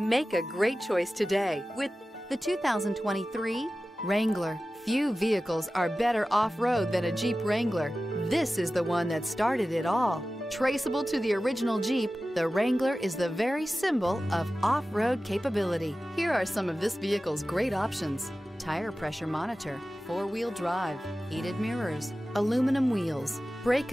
Make a great choice today with the 2023 Wrangler. Few vehicles are better off-road than a Jeep Wrangler. This is the one that started it all. Traceable to the original Jeep, the Wrangler is the very symbol of off-road capability. Here are some of this vehicle's great options. Tire pressure monitor, four-wheel drive, heated mirrors, aluminum wheels, brake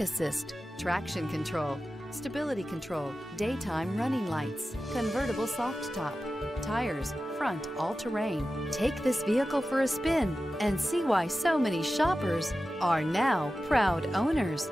assist, traction control, stability control, daytime running lights, convertible soft top, tires, front all-terrain. Take this vehicle for a spin and see why so many shoppers are now proud owners.